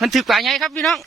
มันถือปลาใหญ่ครับพี่น้อง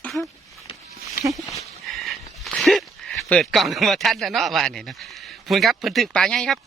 เปิดกล่องมาทันนะเนาะบ้านนี่เนาะพูนครับเพิ่นถือปลาใหญ่ครับ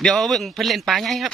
เดี๋ยวเบิ่งเพิ่นเล่นปลาใหญ่ครับ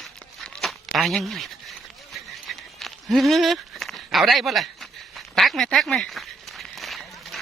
ปลายังไงเอาได้ปะล่ะตักไหมตักไหม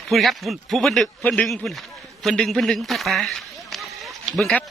พูนครับพูนผู้เพิ่นดึงเพิ่นดึงพูนเพิ่นดึงเพิ่นดึงปลาปลาเบิ่งครับ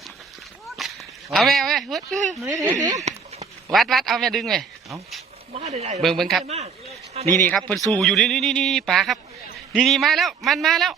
เอาไหมเอาไหมวัดวัดวัดเอาไหมดึงไหมเอาเบิ่งเบิ่งครับ นี่นี่ครับเพิ่นสู่อยู่นี่นี่นี่นี่าครับ นี่นี่มาแล้วมันมาแล้ว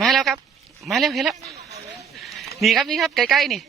มาแล้วครับ มาแล้วเห็นแล้ว นี่ครับนี่ครับใกล้ๆนี่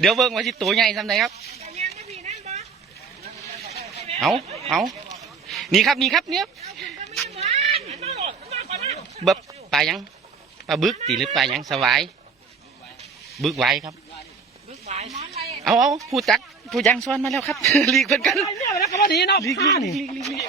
เดี๋ยวเบิ่งว่าสิตัวใหญ่สำไหนครับ เอาเอานี่ครับนี่ครับเนี่ยบบปลายังปลาบึกตีหรือปลายังสวายบึกไว้ครับ เอาเอาผู้จักผู้ยังซ้อนมาแล้วครับหลีกเพิ่นกันเนี่ยไปแล้วก็มาดีเนาะหลีกหลีกหลีกหลีกหลีก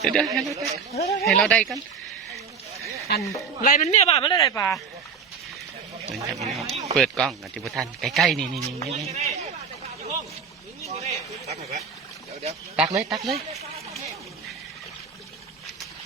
เดี๋ยวเดี๋ยวให้เราได้ให้เราได้กันอันไรมันเนี่ยบ้ามันได้ไรป่าเบิ่งครับพี่น้องเปิดกล้องกันที่พวกท่านใกล้ๆนี่นี่นี่นี่นี่ตักเลยตักเลย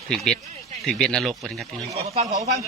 ถือเบ็ด ถือเบ็ดนรกเลยครับพี่น้องฟังขาฟัง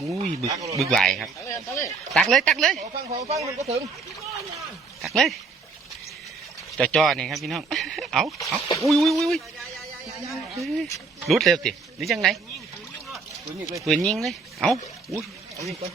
อุ้ยบึกบึกไหวครับ ตักเลยตักเลยขาฟังขาฟังมันก็ถึงตักเลยจ่อๆนี่ครับพี่น้องเอาเอาอุ้ยอุ้ยอุ้ยอุ้ยรุดเร็วติหรือยังไงปืนยิงเลยเอาอุ้ยนี่ครับ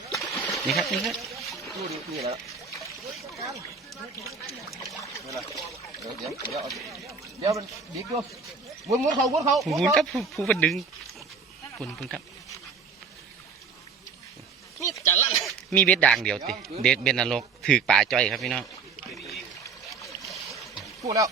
นี่ครับ เดี๋ยวเดี๋ยวเดี๋ยวเดี๋ยวมันดิกดูวนวนเขาวนเขาผู้พูนครับผู้ผู้เป็นดึงพูนพูนครับนี่จัดละมีเบ็ดด่างเดียวติเด็ดเบ็ดนรกถือป่าจ้อยครับพี่น้องพูดแล้ว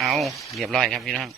เอาเรียบร้อยครับพี่น้อง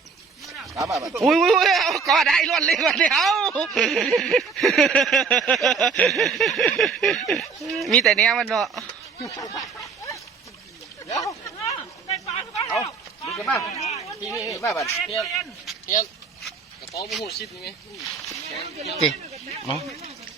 อุ้ยอุ้ยอุ้ยเอากอได้ล้วนเลยก่อนเดี๋ยวมีแต่เนี้ยมันเนาะเดี๋ยวได้ปลาก็เอาดูกันมานี่นี่นี่มาแบบเรียนเรียนกระเป๋ามือหูชิดนี่จิเอา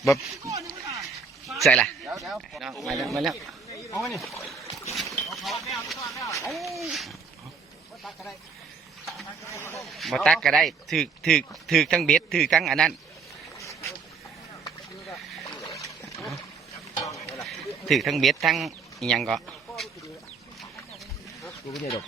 แบบใส่ละเดี๋ยวเดี๋ยวเนาะมาแล้วมาแล้วเอาไว้นี่มาตักก็ได้ถือถือถือทั้งเบ็ดถือทั้งอันนั้นถือทั้งเบ็ดทั้งอิหยังก็ดูไม่ใช่ดอก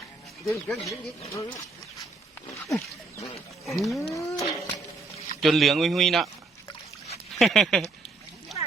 จนเหลืองหุยๆเนาะ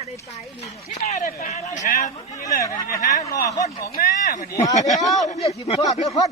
ได้ได้ปลาะไรฮะนี่ เลยกันนี่ฮะรอคนของแม่วันนี้มาแล้วเนี่ยถิ่มทอดเนื้อคน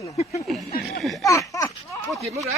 พูดถิ่มเมื่อไหร่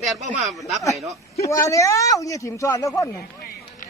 แดดบ้ามาดักไข่เนาะว่าแล้วเนี่ยถิ่มซ้อนแล้วคน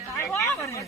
ตายว่าวันนี้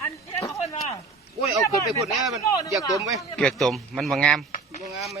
อันเรียนคนว่าโอ้ยเอาขึ้นไปพูดแน่มันอยากตมไหมเกือกตมมันบ่งามบ่งามไหม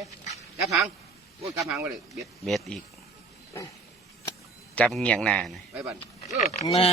จับหางโอ้ยจับหางไปเลยเบ็ดเบ็ดอีกจับเงียงหน้านะไปบันเออน่า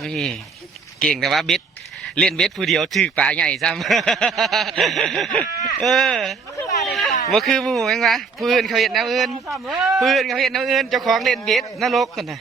เฮ้ยเก่งแต่ว่าเบ็ด เล่นเบ็ดผู้เดียวถือปลาใหญ่ซ้ำเออบ่คือหมู่แม่งวะพื้นเขาเห็นแนวอื่นซ้ำเอพื้นเขาเห็นแนวอื่นเจ้าของเล่นเบ็ดนรกกันนะ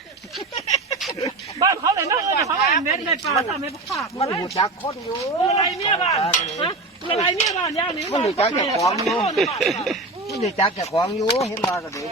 บ้านเขาเลยนั่งเลยเขาเม็ดได้ปลาซ้ำไม่ผักมันหูจักคนอยู่อะไรเนี่ยบ้านฮะอะไรเนี่ยบ้านย่านี้มันหูจักเจ้าของอยู่มันหูจักเจ้าของอยู่เห็นว่าก็ดี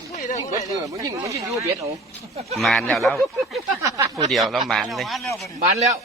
ยิ่งเบ็ดเออมันยิ่งมันยิ่งอยู่เบ็ดเอามานแล้วเราผู้เดียวเรามานเลยบานแล้ว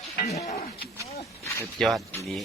สุดยอดดี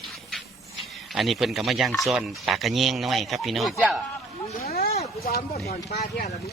อันนี้เพิ่นก็มาย่างซ้อนปลากระแยงน้อยครับพี่น้องเจ้าเออกูว่ามันบ่นอนปลาเที่ยละมึง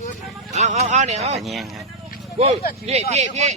เอาเอาเอาเนี่ยปลาเอากระแยงครับโอ้ยพี่พี่พี่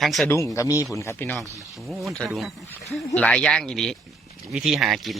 ทั้งสะดุ้งก็มีผุนครับพี่น้องโอ้สะดุ้งหลายอย่างอีนี้วิธีหากิน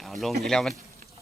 เอาลงนี้แล้วมัน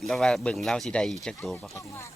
แล้วว่าเบิ่งเล่าสิใดอีกจักตัวป่ะครับพี่น้อง